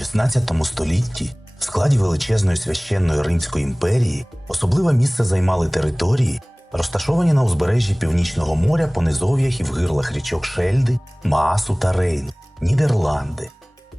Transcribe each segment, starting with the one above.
XVI столітті в складі величезної священної Римської імперії особливе місце займали території, розташовані на узбережжі Північного моря по низов'ях і в гирлах річок Шельди, Маасу та Рейну, Нідерланди.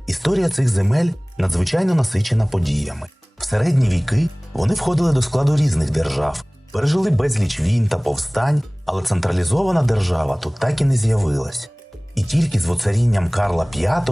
Історія цих земель надзвичайно насичена подіями. В середні віки вони входили до складу різних держав, пережили безліч війн та повстань, але централізована держава тут так і не з'явилась. І тільки з воцарінням Карла V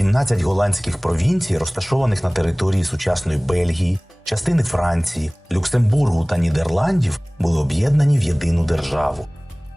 17 голландських провінцій, розташованих на території сучасної Бельгії, частини Франції, Люксембургу та Нідерландів, були об'єднані в єдину державу.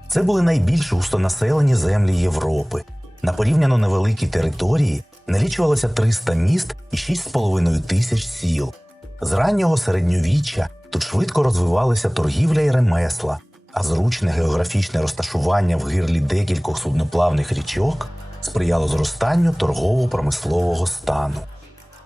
Це були найбільш густонаселені землі Європи. На порівняно невеликій території налічувалося 300 міст і 6,5 тисяч сіл. З раннього середньовіччя тут швидко розвивалися торгівля і ремесла, а зручне географічне розташування в гирлі декількох судноплавних річок сприяло зростанню торгово-промислового стану.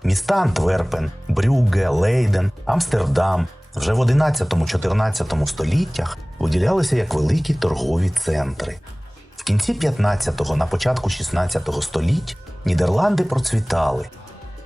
Міста Антверпен, Брюгге, Лейден, Амстердам вже в 11-14 століттях виділялися як великі торгові центри. В кінці 15-го, на початку 16 століть Нідерланди процвітали.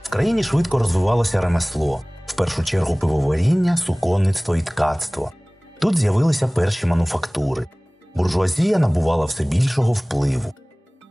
В країні швидко розвивалося ремесло, в першу чергу пивоваріння, суконництво і ткацтво. Тут з'явилися перші мануфактури. Буржуазія набувала все більшого впливу.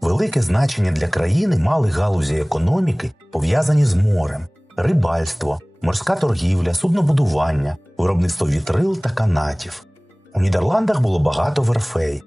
Велике значення для країни мали галузі економіки, пов'язані з морем, рибальство, морська торгівля, суднобудування, виробництво вітрил та канатів. У Нідерландах було багато верфей.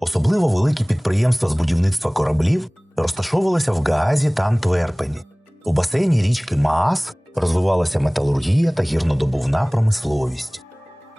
Особливо великі підприємства з будівництва кораблів розташовувалися в Гаазі та Антверпені. У басейні річки Маас розвивалася металургія та гірнодобувна промисловість.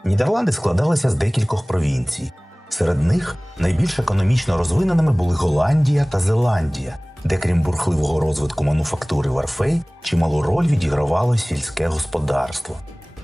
Нідерланди складалися з декількох провінцій. Серед них найбільш економічно розвиненими були Голландія та Зеландія, де, крім бурхливого розвитку мануфактури варфей, чималу роль відігравало сільське господарство.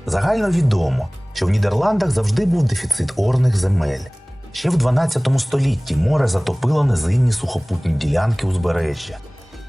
Загально відомо, що в Нідерландах завжди був дефіцит орних земель. Ще в 12 столітті море затопило низинні сухопутні ділянки узбережжя.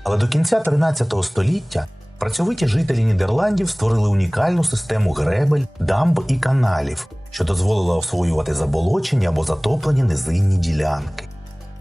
Але до кінця 13 століття працьовиті жителі Нідерландів створили унікальну систему гребель, дамб і каналів, що дозволила освоювати заболочені або затоплені низинні ділянки.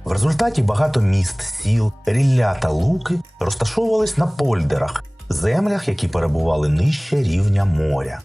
В результаті багато міст, сіл, рілля та луки розташовувались на польдерах, землях, які перебували нижче рівня моря.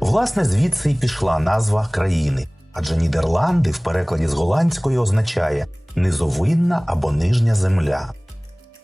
Власне, звідси й пішла назва країни, адже Нідерланди в перекладі з голландської означає низовинна або нижня земля.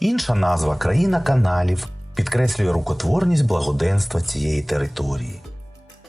Інша назва країна каналів підкреслює рукотворність благоденства цієї території.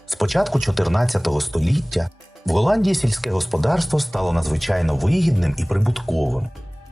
З початку 14 століття в Голландії сільське господарство стало надзвичайно вигідним і прибутковим.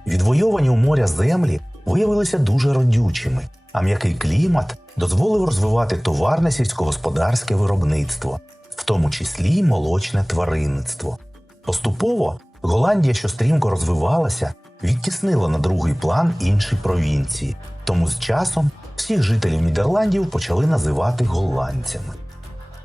Відвойовані у моря землі виявилися дуже родючими, а м'який клімат дозволив розвивати товарне сільськогосподарське виробництво, в тому числі й молочне тваринництво. Поступово Голландія, що стрімко розвивалася, відтіснила на другий план інші провінції, тому з часом всіх жителів Нідерландів почали називати голландцями.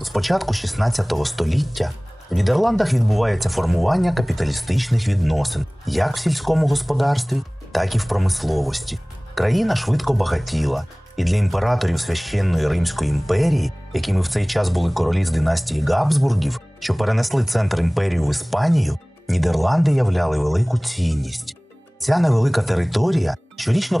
З початку 16 століття в Нідерландах відбувається формування капіталістичних відносин як в сільському господарстві, так і в промисловості. Країна швидко багатіла, і для імператорів священної Римської імперії, якими в цей час були королі з династії Габсбургів, що перенесли центр імперії в Іспанію, Нідерланди являли велику цінність. Ця невелика територія щорічно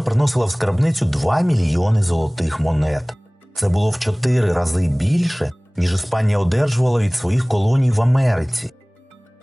приносила в скарбницю 2 мільйони золотих монет. Це було в 4 рази більше, ніж Іспанія одержувала від своїх колоній в Америці.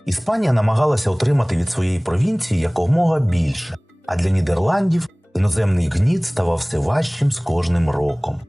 Іспанія намагалася отримати від своєї провінції якомога більше, а для Нідерландів іноземний гніт ставав все важчим з кожним роком.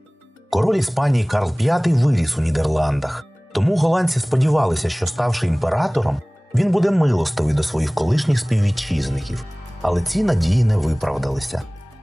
Король Іспанії Карл V виріс у Нідерландах, тому голландці сподівалися, що ставши імператором, він буде милостивий до своїх колишніх співвітчизників, але ці надії не виправдалися.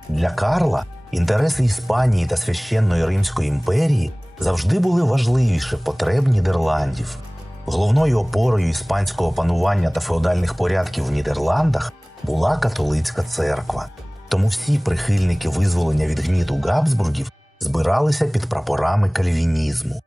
Для Карла інтереси Іспанії та священної Римської імперії завжди були важливіше потреб Нідерландів. Головною опорою іспанського панування та феодальних порядків в Нідерландах була католицька церква. Тому всі прихильники визволення від гніту Габсбургів збиралися під прапорами кальвінізму.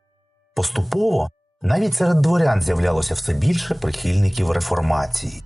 Поступово навіть серед дворян з'являлося все більше прихильників реформації.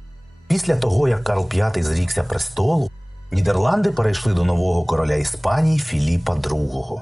Після того, як Карл V зрікся престолу, Нідерланди перейшли до нового короля Іспанії Філіпа II.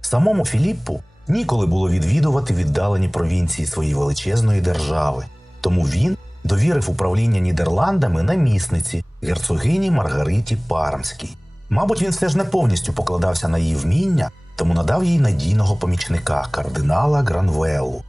Самому Філіппу ніколи було відвідувати віддалені провінції своєї величезної держави, тому він довірив управління Нідерландами намісниці герцогині Маргариті Пармській. Мабуть, він все ж не повністю покладався на її вміння, тому надав їй надійного помічника кардинала Гранвеллу.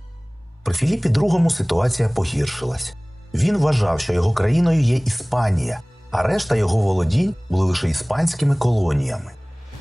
При Філіпі II ситуація погіршилась. Він вважав, що його країною є Іспанія, а решта його володінь були лише іспанськими колоніями.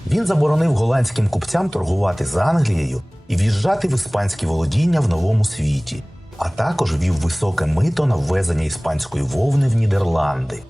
Він заборонив голландським купцям торгувати з Англією і в'їжджати в іспанські володіння в новому світі, а також ввів високе мито на ввезення іспанської вовни в Нідерланди.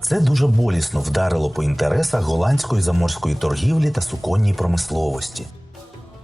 Це дуже болісно вдарило по інтересах голландської заморської торгівлі та суконній промисловості.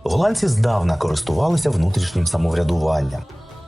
Голландці здавна користувалися внутрішнім самоврядуванням.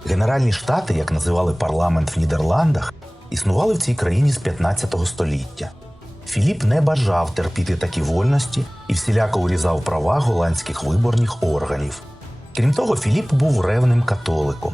Генеральні штати, як називали парламент в Нідерландах, існували в цій країні з 15 століття. Філіп не бажав терпіти такі вольності і всіляко урізав права голландських виборних органів. Крім того, Філіп був ревним католиком.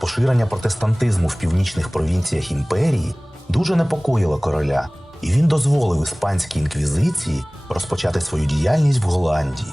Поширення протестантизму в північних провінціях імперії дуже непокоїло короля, і він дозволив іспанській інквізиції розпочати свою діяльність в Голландії.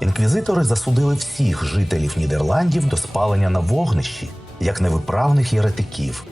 Інквізитори засудили всіх жителів Нідерландів до спалення на вогнищі, як невиправних єретиків.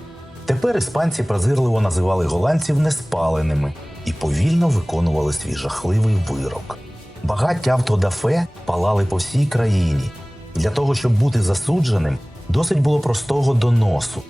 Тепер іспанці презирливо називали голландців неспаленими і повільно виконували свій жахливий вирок. Багаття автодафе палали по всій країні. Для того, щоб бути засудженим, досить було простого доносу.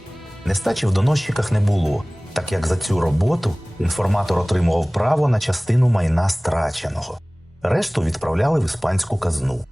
Нестачі в доносчиках не було, так як за цю роботу інформатор отримував право на частину майна страченого. Решту відправляли в іспанську казну.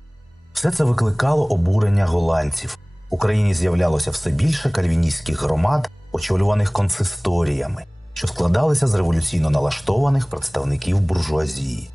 Все це викликало обурення голландців. В Україні з'являлося все більше кальвіністських громад, очолюваних консисторіями, що складалися з революційно налаштованих представників буржуазії.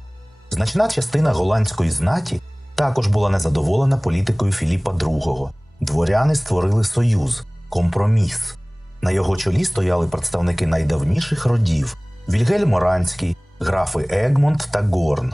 Значна частина голландської знаті також була незадоволена політикою Філіпа II. Дворяни створили союз компроміс. На його чолі стояли представники найдавніших родів Вільгельм Моранський, графи Егмонт та Горн.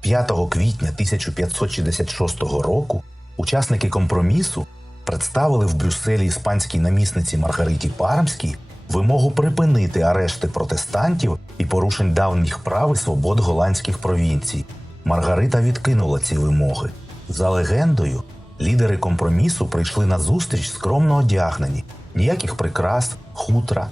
5 квітня 1566 року учасники компромісу представили в Брюсселі іспанській намісниці Маргариті Пармській вимогу припинити арешти протестантів і порушень давніх прав і свобод голландських провінцій. Маргарита відкинула ці вимоги. За легендою, лідери компромісу прийшли на зустріч скромно одягнені, ніяких прикрас, хутра,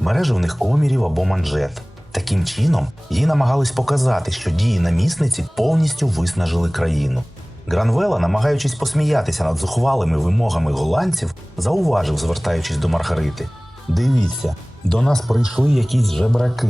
мережевних комірів або манжет. Таким чином, їй намагались показати, що дії намісниці повністю виснажили країну. Гранвела, намагаючись посміятися над зухвалими вимогами голландців, зауважив, звертаючись до Маргарити: Дивіться, до нас прийшли якісь жебраки.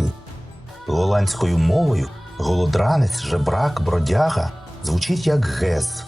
Голландською мовою голодранець, жебрак, бродяга звучить як гез.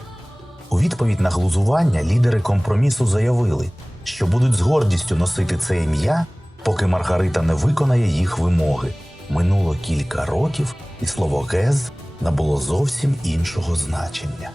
У відповідь на глузування лідери компромісу заявили, що будуть з гордістю носити це ім'я, поки Маргарита не виконає їх вимоги. Минуло кілька років, і слово гез набуло зовсім іншого значення.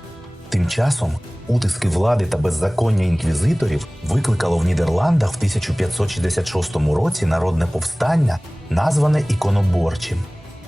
Тим часом утиски влади та беззаконня інквізиторів викликало в Нідерландах в 1566 році народне повстання, назване іконоборчим.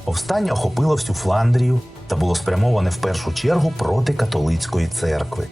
Повстання охопило всю Фландрію та було спрямоване в першу чергу проти католицької церкви.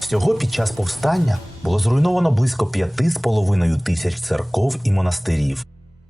Всього під час повстання було зруйновано близько п'яти з половиною тисяч церков і монастирів.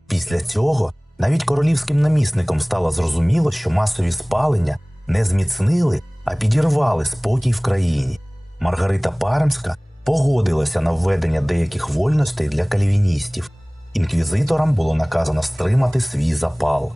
Після цього навіть королівським намісникам стало зрозуміло, що масові спалення не зміцнили, а підірвали спокій в країні. Маргарита Пармська погодилася на введення деяких вольностей для кальвіністів. Інквізиторам було наказано стримати свій запал.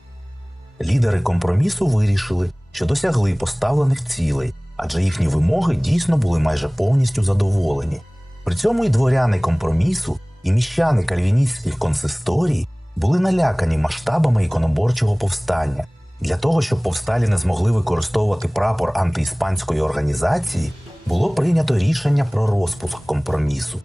Лідери компромісу вирішили, що досягли поставлених цілей, адже їхні вимоги дійсно були майже повністю задоволені. При цьому і дворяни компромісу, і міщани кальвіністських консисторій були налякані масштабами іконоборчого повстання. Для того, щоб повсталі не змогли використовувати прапор антиіспанської організації, було прийнято рішення про розпуск компромісу.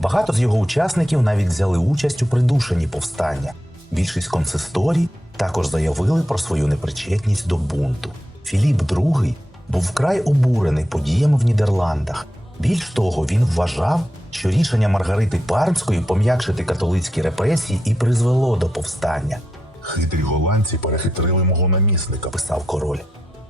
Багато з його учасників навіть взяли участь у придушенні повстання. Більшість консисторій також заявили про свою непричетність до бунту. Філіп II був вкрай обурений подіями в Нідерландах. Більш того, він вважав, що рішення Маргарити Пармської пом'якшити католицькі репресії і призвело до повстання, Хитрі голландці перехитрили мого намісника. писав король.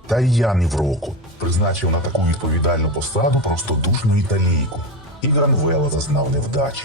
Та й я ні в року призначив на таку відповідальну посаду простодушну італійку. І Гранвела зазнав невдачі.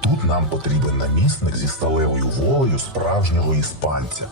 Тут нам потрібен намісник зі сталевою волею справжнього іспанця.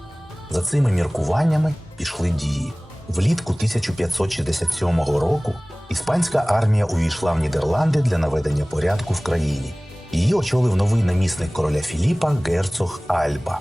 За цими міркуваннями пішли дії. Влітку 1567 року іспанська армія увійшла в Нідерланди для наведення порядку в країні. Її очолив новий намісник короля Філіпа герцог Альба.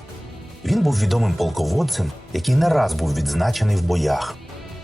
Він був відомим полководцем, який не раз був відзначений в боях.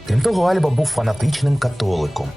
Крім того, Альба був фанатичним католиком.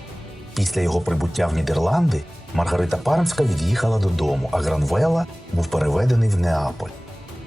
Після його прибуття в Нідерланди Маргарита Пармська від'їхала додому, а Гранвела був переведений в Неаполь.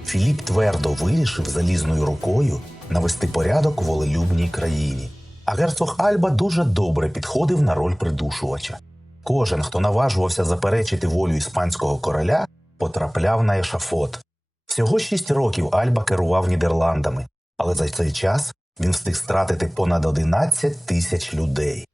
Філіп твердо вирішив залізною рукою навести порядок у волелюбній країні. А герцог Альба дуже добре підходив на роль придушувача. Кожен, хто наважувався заперечити волю іспанського короля, потрапляв на ешафот. Всього шість років Альба керував Нідерландами, але за цей час він встиг стратити понад 11 тисяч людей.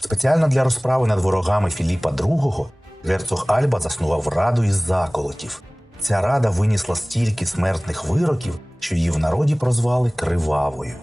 Спеціально для розправи над ворогами Філіпа II герцог Альба заснував раду із заколотів. Ця рада винісла стільки смертних вироків, що її в народі прозвали Кривавою.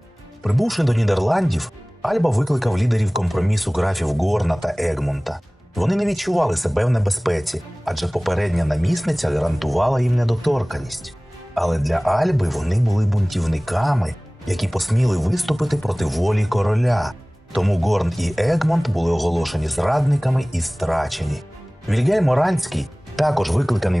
Прибувши до Нідерландів, Альба викликав лідерів компромісу графів Горна та Егмонта. Вони не відчували себе в небезпеці, адже попередня намісниця гарантувала їм недоторканість. Але для Альби вони були бунтівниками, які посміли виступити проти волі короля. Тому Горн і Егмонт були оголошені зрадниками і страчені. Вільгельм Оранський, також викликаний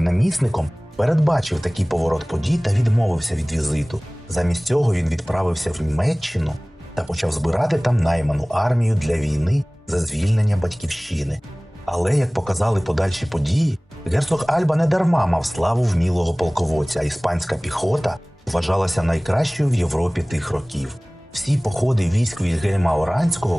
намісником, передбачив такий поворот подій та відмовився від візиту. Замість цього він відправився в Німеччину та почав збирати там найману армію для війни за звільнення батьківщини. Але, як показали подальші події, герцог Альба не дарма мав славу вмілого полководця, а іспанська піхота вважалася найкращою в Європі тих років. Всі походи військ Вільгельма Оранського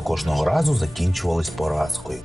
кожного разу закінчувались поразкою.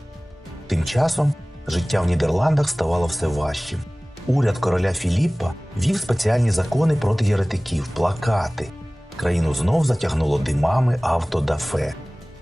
Тим часом життя в Нідерландах ставало все важчим. Уряд короля Філіппа вів спеціальні закони проти єретиків, плакати. Країну знов затягнуло димами автодафе.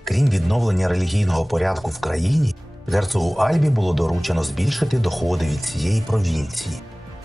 Крім відновлення релігійного порядку в країні, герцогу Альбі було доручено збільшити доходи від цієї провінції.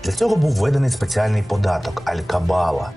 Для цього був введений спеціальний податок Аль-Кабала.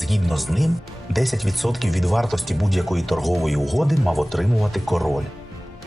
Згідно з ним, 10% від вартості будь-якої торгової угоди мав отримувати король.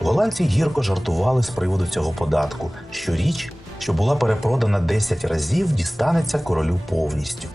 Голландці гірко жартували з приводу цього податку, що річ, що була перепродана 10 разів, дістанеться королю повністю.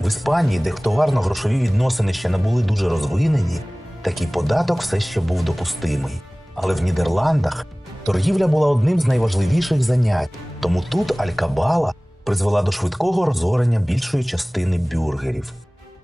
В Іспанії, де товарно-грошові відносини ще не були дуже розвинені, такий податок все ще був допустимий. Але в Нідерландах торгівля була одним з найважливіших занять, тому тут Алькабала призвела до швидкого розорення більшої частини бюргерів.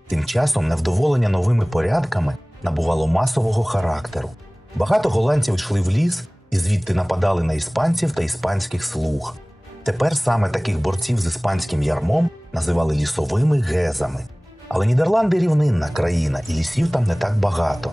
Тим часом невдоволення новими порядками набувало масового характеру. Багато голландців йшли в ліс і звідти нападали на іспанців та іспанських слуг. Тепер саме таких борців з іспанським ярмом називали лісовими гезами. Але Нідерланди рівнинна країна, і лісів там не так багато.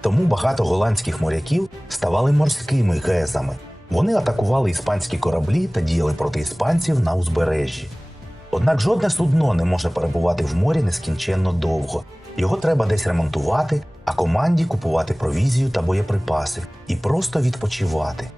Тому багато голландських моряків ставали морськими гезами. Вони атакували іспанські кораблі та діяли проти іспанців на узбережжі. Однак жодне судно не може перебувати в морі нескінченно довго. Його треба десь ремонтувати, а команді купувати провізію та боєприпаси і просто відпочивати.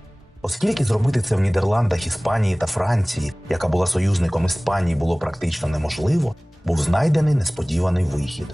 Оскільки зробити це в Нідерландах, Іспанії та Франції, яка була союзником Іспанії, було практично неможливо, був знайдений несподіваний вихід.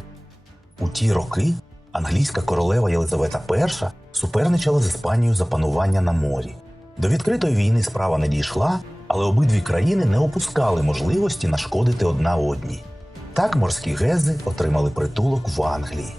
У ті роки англійська королева Єлизавета І суперничала з Іспанією за панування на морі. До відкритої війни справа не дійшла, але обидві країни не опускали можливості нашкодити одна одній. Так морські гези отримали притулок в Англії.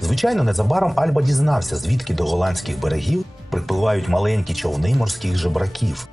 Звичайно, незабаром Альба дізнався, звідки до голландських берегів припливають маленькі човни морських жебраків.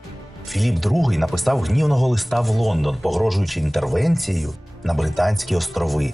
Філіп II написав гнівного листа в Лондон, погрожуючи інтервенцією на Британські острови.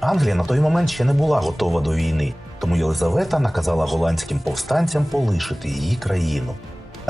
Англія на той момент ще не була готова до війни, тому Єлизавета наказала голландським повстанцям полишити її країну.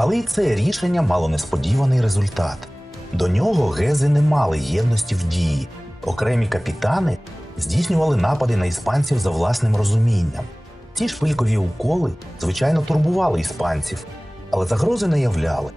Але й це рішення мало несподіваний результат. До нього гези не мали єдності в дії. Окремі капітани здійснювали напади на іспанців за власним розумінням. Ці шпилькові уколи, звичайно, турбували іспанців, але загрози не являли.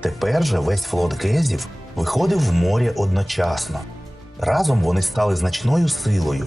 Тепер же весь флот гезів виходив в море одночасно. Разом вони стали значною силою.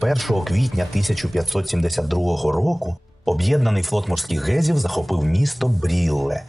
1 квітня 1572 року об'єднаний флот морських гезів захопив місто Брілле.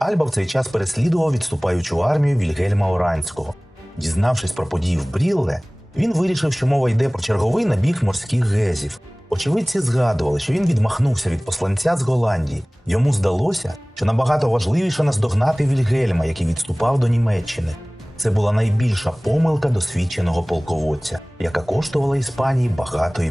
Альба в цей час переслідував відступаючу армію Вільгельма Оранського. Дізнавшись про події в Брілле, він вирішив, що мова йде про черговий набіг морських гезів. Очевидці згадували, що він відмахнувся від посланця з Голландії. Йому здалося, що набагато важливіше наздогнати Вільгельма, який відступав до Німеччини. Це була найбільша помилка досвідченого полководця, яка коштувала Іспанії багатої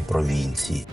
провінції.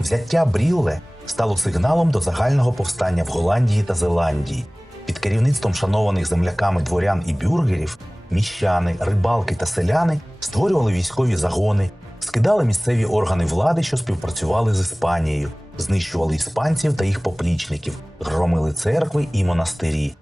Взяття Брілле стало сигналом до загального повстання в Голландії та Зеландії. Під керівництвом шанованих земляками дворян і бюргерів міщани, рибалки та селяни створювали військові загони, скидали місцеві органи влади, що співпрацювали з Іспанією, знищували іспанців та їх поплічників, громили церкви і монастирі.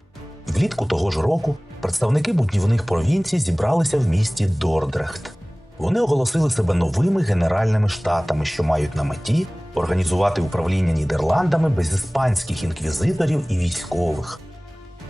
Влітку того ж року представники будівних провінцій зібралися в місті Дордрехт. Вони оголосили себе новими генеральними штатами, що мають на меті організувати управління Нідерландами без іспанських інквізиторів і військових.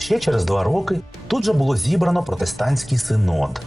Ще через два роки тут же було зібрано протестантський синод.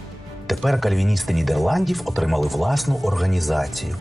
Тепер кальвіністи Нідерландів отримали власну організацію.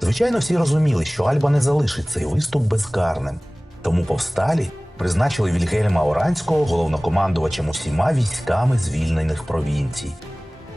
Звичайно, всі розуміли, що Альба не залишить цей виступ безкарним, тому повсталі призначили Вільгельма Оранського головнокомандувачем усіма військами звільнених провінцій.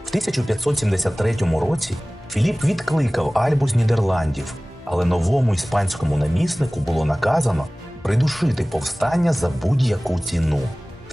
В 1573 році Філіп відкликав Альбу з Нідерландів, але новому іспанському наміснику було наказано придушити повстання за будь-яку ціну.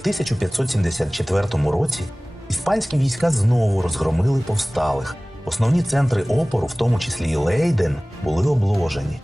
В 1574 році іспанські війська знову розгромили повсталих. Основні центри опору, в тому числі і Лейден, були обложені.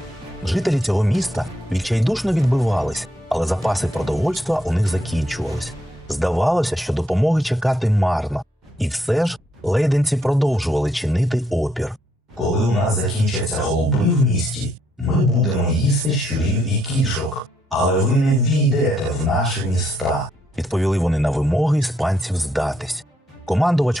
Жителі цього міста відчайдушно відбивались, але запаси продовольства у них закінчувались. Здавалося, що допомоги чекати марно, і все ж лейденці продовжували чинити опір. Коли у нас закінчаться голуби в місті, ми будемо їсти щурів і кішок, але ви не війдете в наші міста, відповіли вони на вимоги іспанців здатись. Командувач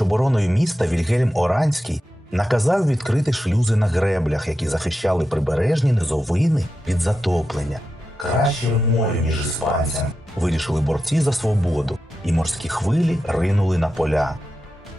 обороною міста Вільгельм Оранський наказав відкрити шлюзи на греблях, які захищали прибережні низовини від затоплення. Краще морю, ніж іспанцям, вирішили борці за свободу, і морські хвилі ринули на поля.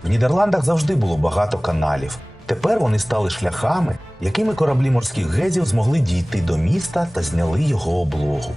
В Нідерландах завжди було багато каналів. Тепер вони стали шляхами, якими кораблі морських гезів змогли дійти до міста та зняли його облогу.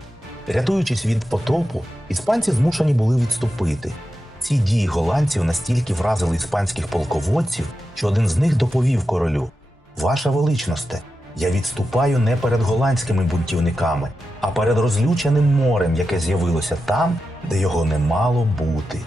Рятуючись від потопу, іспанці змушені були відступити. Ці дії голландців настільки вразили іспанських полководців, що один з них доповів королю: Ваша величносте, я відступаю не перед голландськими бунтівниками, а перед розлюченим морем, яке з'явилося там, де його не мало бути.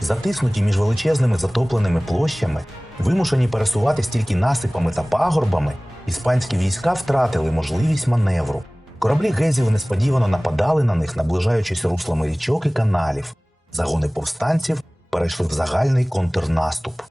Затиснуті між величезними затопленими площами, вимушені пересуватись тільки насипами та пагорбами, іспанські війська втратили можливість маневру. Кораблі гезів несподівано нападали на них, наближаючись руслами річок і каналів. Загони повстанців перейшли в загальний контрнаступ.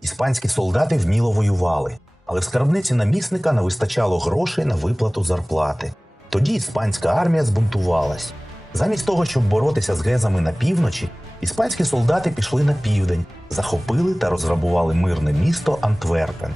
Іспанські солдати вміло воювали, але в скарбниці намісника не вистачало грошей на виплату зарплати. Тоді іспанська армія збунтувалась. Замість того, щоб боротися з гезами на півночі, іспанські солдати пішли на південь, захопили та розграбували мирне місто Антверпен.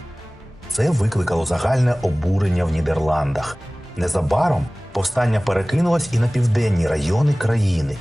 Це викликало загальне обурення в Нідерландах. Незабаром повстання перекинулось і на південні райони країни.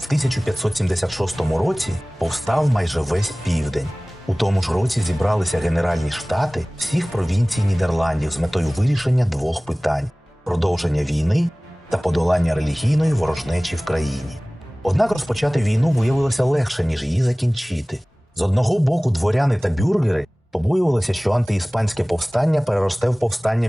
В 1576 році повстав майже весь південь. У тому ж році зібралися генеральні штати всіх провінцій Нідерландів з метою вирішення двох питань: продовження війни та подолання релігійної ворожнечі в країні. Однак розпочати війну виявилося легше, ніж її закінчити. З одного боку, дворяни та бюргери побоювалися, що антиіспанське повстання переросте в повстання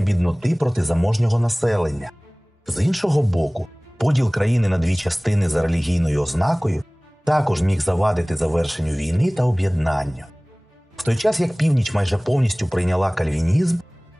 бідноти проти заможнього населення. З іншого боку, поділ країни на дві частини за релігійною ознакою також міг завадити завершенню війни та об'єднанню. В той час як північ майже повністю прийняла кальвінізм,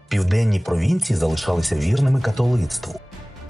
південні провінції залишалися вірними католицтву.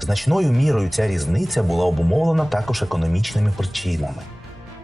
Значною мірою ця різниця була обумовлена також економічними причинами.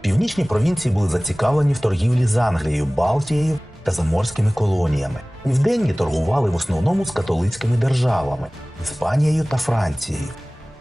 Північні провінції були зацікавлені в торгівлі з Англією, Балтією та заморськими колоніями. Південні торгували в основному з католицькими державами Іспанією та Францією.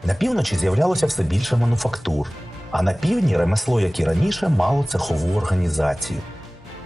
На півночі з'являлося все більше мануфактур, а на півдні ремесло, як і раніше, мало цехову організацію.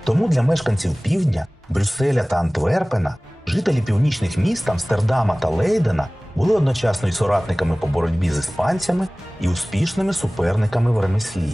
Тому для мешканців півдня, Брюсселя та Антверпена, жителі північних міст Амстердама та Лейдена були одночасно й соратниками по боротьбі з іспанцями і успішними суперниками в ремеслі.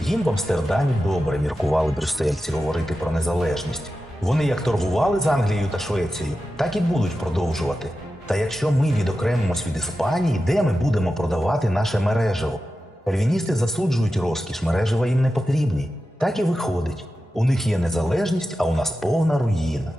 Їм в Амстердамі добре міркували брюссельці говорити про незалежність. Вони як торгували з Англією та Швецією, так і будуть продовжувати. Та якщо ми відокремимось від Іспанії, де ми будемо продавати наше мережево? Кальвіністи засуджують розкіш, мережева їм не потрібні. Так і виходить. У них є незалежність, а у нас повна руїна.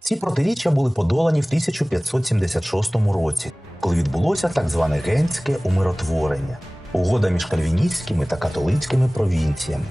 Ці протиріччя були подолані в 1576 році, коли відбулося так зване генське умиротворення угода між кальвіністськими та католицькими провінціями.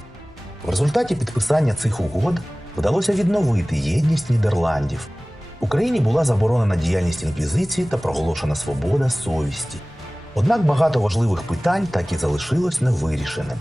В результаті підписання цих угод вдалося відновити єдність Нідерландів. Україні була заборонена діяльність інквізиції та проголошена свобода совісті. Однак багато важливих питань так і залишилось невирішеним.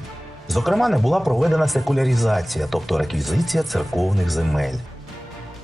Зокрема, не була проведена секуляризація, тобто реквізиція церковних земель.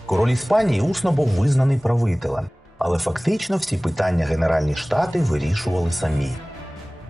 Король Іспанії усно був визнаний правителем, але фактично всі питання Генеральні Штати вирішували самі.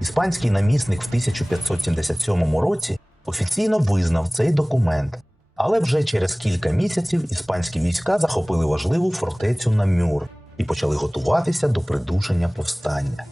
Іспанський намісник в 1577 році офіційно визнав цей документ, але вже через кілька місяців іспанські війська захопили важливу фортецю Намюр і почали готуватися до придушення повстання.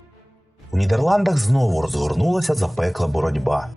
У Нідерландах знову розгорнулася запекла боротьба.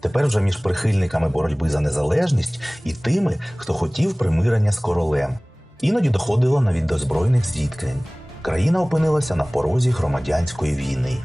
Тепер вже між прихильниками боротьби за незалежність і тими, хто хотів примирення з королем. Іноді доходило навіть до збройних зіткнень. Країна опинилася на порозі громадянської війни.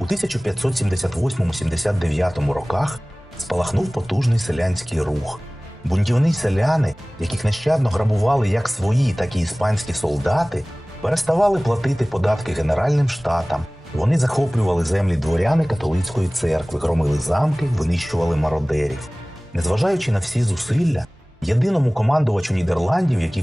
У 1578-79 роках спалахнув потужний селянський рух. Бунтівні селяни, яких нещадно грабували як свої, так і іспанські солдати, переставали платити податки Генеральним штатам. Вони захоплювали землі дворяни католицької церкви, громили замки, винищували мародерів. Незважаючи на всі зусилля, єдиному командувачу Нідерландів, який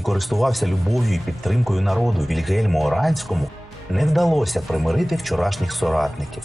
користувався любов'ю і підтримкою народу Вільгельму Оранському, не вдалося примирити вчорашніх соратників.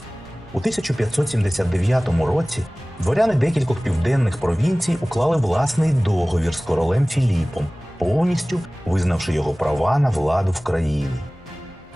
У 1579 році дворяни декількох південних провінцій уклали власний договір з королем Філіпом, повністю визнавши його права на владу в країні.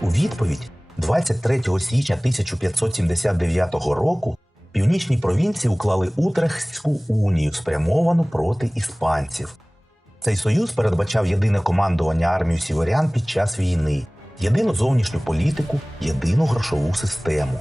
У відповідь 23 січня 1579 року північні провінції уклали Утрехтську унію, спрямовану проти іспанців. Цей союз передбачав єдине командування армію сіверян під час війни, єдину зовнішню політику, єдину грошову систему.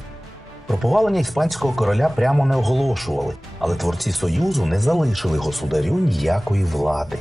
Про повалення іспанського короля прямо не оголошували, але творці союзу не залишили государю ніякої влади.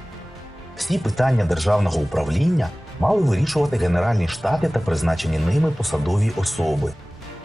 Всі питання державного управління мали вирішувати Генеральні штати та призначені ними посадові особи.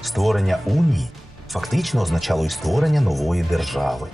Створення унії фактично означало й створення нової держави.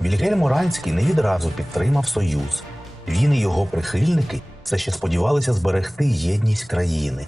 Вільгельм Оранський не відразу підтримав союз. Він і його прихильники все ще сподівалися зберегти єдність країни.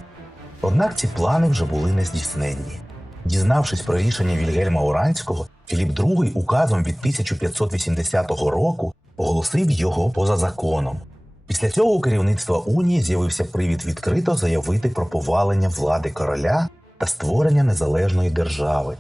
Однак ці плани вже були нездійсненні. Дізнавшись про рішення Вільгельма Оранського, Філіп II указом від 1580 року оголосив його поза законом. Після цього у керівництва унії з'явився привід відкрито заявити про повалення влади короля та створення незалежної держави.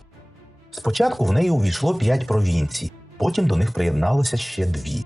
Спочатку в неї увійшло п'ять провінцій, потім до них приєдналося ще дві.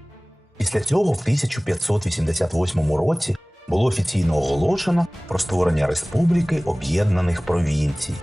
Після цього в 1588 році було офіційно оголошено про створення Республіки Об'єднаних Провінцій.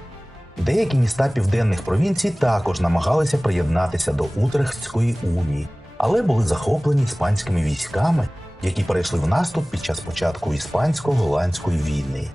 Деякі міста південних провінцій також намагалися приєднатися до Утрехтської унії, але були захоплені іспанськими військами, які перейшли в наступ під час початку іспансько-голландської війни.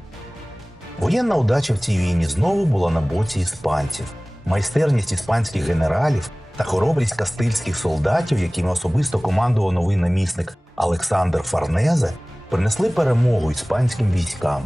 Воєнна удача в цій війні знову була на боці іспанців. Майстерність іспанських генералів та хоробрість кастильських солдатів, якими особисто командував новий намісник Олександр Фарнезе, принесли перемогу іспанським військам.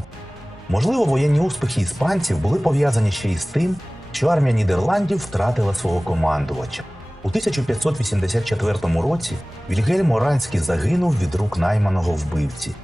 Можливо, воєнні успіхи іспанців були пов'язані ще й з тим, що армія Нідерландів втратила свого командувача. У 1584 році Вільгельм Оранський загинув від рук найманого вбивці.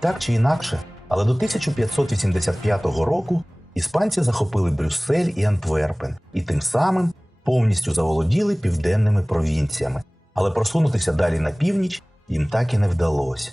Так чи інакше, але до 1585 року іспанці захопили Брюссель і Антверпен і тим самим повністю заволоділи південними провінціями, але просунутися далі на північ їм так і не вдалося.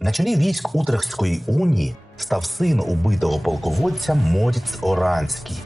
На чолі військ Утрехтської унії став син убитого полководця Моріц Оранський.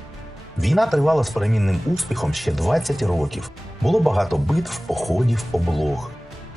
Війна тривала з перемінним успіхом ще 20 років. Було багато битв, походів, облог.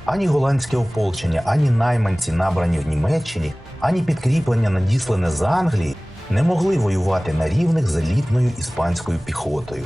Ані голландське ополчення, ані найманці, набрані в Німеччині, ані підкріплення, надіслане з Англії, не могли воювати на рівних з елітною іспанською піхотою.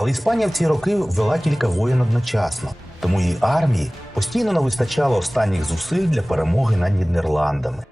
Але Іспанія в ці роки ввела кілька воєн одночасно, тому її армії постійно не вистачало останніх зусиль для перемоги над Нідерландами.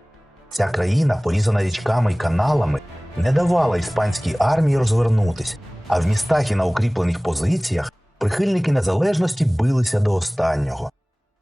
Ця країна, порізана річками й каналами, не давала іспанській армії розвернутись, а в містах і на укріплених позиціях прихильники незалежності билися до останнього.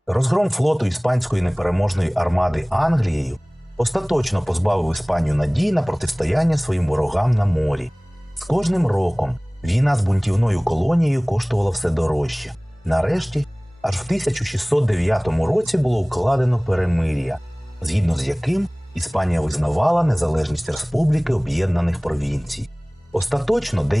Розгром флоту іспанської непереможної армади Англією остаточно позбавив Іспанію надій на протистояння своїм ворогам на морі. З кожним роком війна з бунтівною колонією коштувала все дорожче. Нарешті, аж в 1609 році було укладено перемир'я, згідно з яким Іспанія визнавала незалежність Республіки Об'єднаних Провінцій. Остаточно, де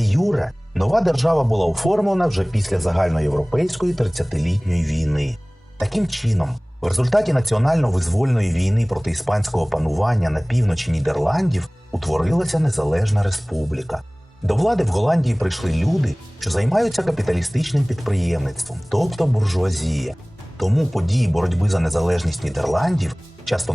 Юре, нова держава була оформлена вже після загальноєвропейської 30-літньої війни. Таким чином, в результаті національно-визвольної війни проти іспанського панування на півночі Нідерландів утворилася незалежна республіка. До влади в Голландії прийшли люди, що займаються капіталістичним підприємництвом, тобто буржуазія. Тому події боротьби за незалежність Нідерландів часто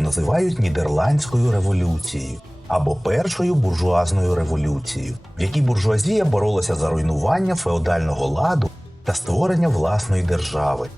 називають Нідерландською революцією або першою буржуазною революцією, в якій буржуазія боролася за руйнування феодального ладу та створення власної держави.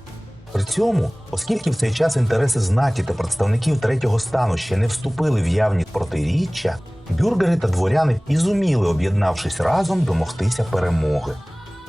При цьому, оскільки в цей час інтереси знаті та представників третього стану ще не вступили в явні протиріччя, бюргери та дворяни і зуміли, об'єднавшись разом, домогтися перемоги.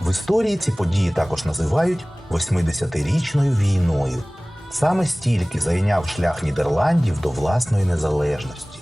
В історії ці події також називають 80-річною війною. Саме стільки зайняв шлях Нідерландів до власної незалежності.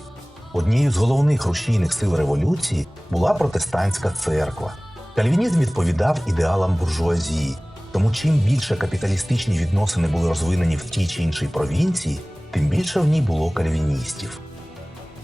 Однією з головних рушійних сил революції була протестантська церква. Кальвінізм відповідав ідеалам буржуазії, тому чим більше капіталістичні відносини були розвинені в тій чи іншій провінції, тим більше в ній було кальвіністів.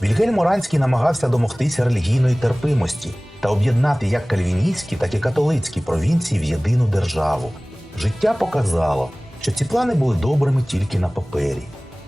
Вільгельм Оранський намагався домогтися релігійної терпимості та об'єднати як кальвіністські, так і католицькі провінції в єдину державу. Життя показало, що ці плани були добрими тільки на папері.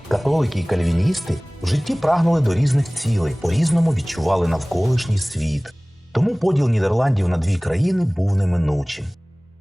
Католики і кальвіністи в житті прагнули до різних цілей, по-різному відчували навколишній світ. Тому поділ Нідерландів на дві країни був неминучим.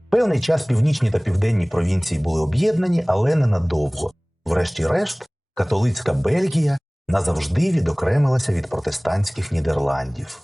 Певний час північні та південні провінції були об'єднані, але ненадовго. Врешті-решт, католицька Бельгія назавжди відокремилася від протестантських Нідерландів.